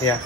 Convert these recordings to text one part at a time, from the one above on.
Yeah.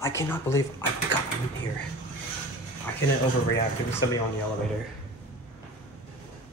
I cannot believe I got in here. I cannot overreact. There was somebody on the elevator.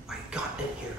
I got in here.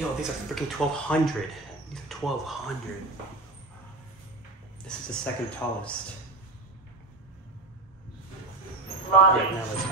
Yo, these are freaking 1200. These are 1200. This is the second tallest. Alright, now let's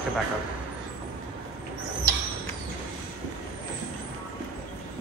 go back up.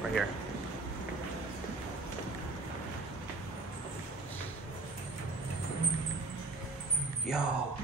Right here. Yo,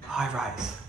high rise.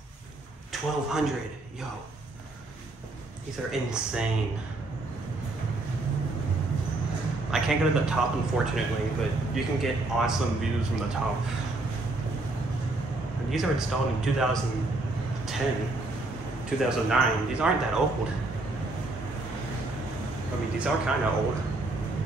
1200. Yo. These are insane. I can't go to the top, unfortunately, but you can get awesome views from the top. And these are installed in 2010, 2009. These aren't that old. I mean, these are kind of old,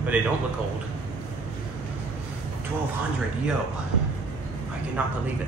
but they don't look old. 1200, yo. I cannot believe it.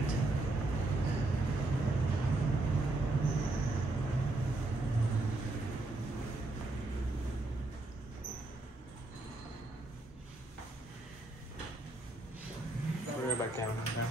Go back down now.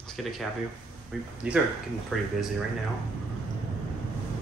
Let's get a cab view. We, these are getting pretty busy right now.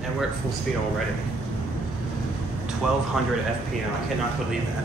And we're at full speed already. 1200 FPM. I cannot believe that.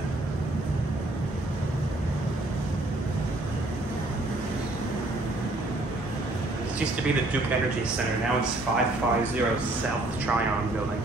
This used to be the Duke Energy Center. Now it's 550 South Tryon building.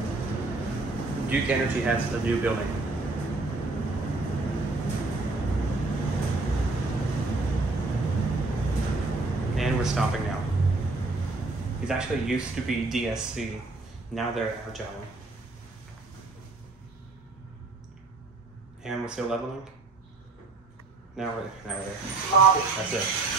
Duke Energy has a new building. Stopping now. These actually used to be DSC. Now they're Agile. And we're still leveling. Now we're now we're there. That's it.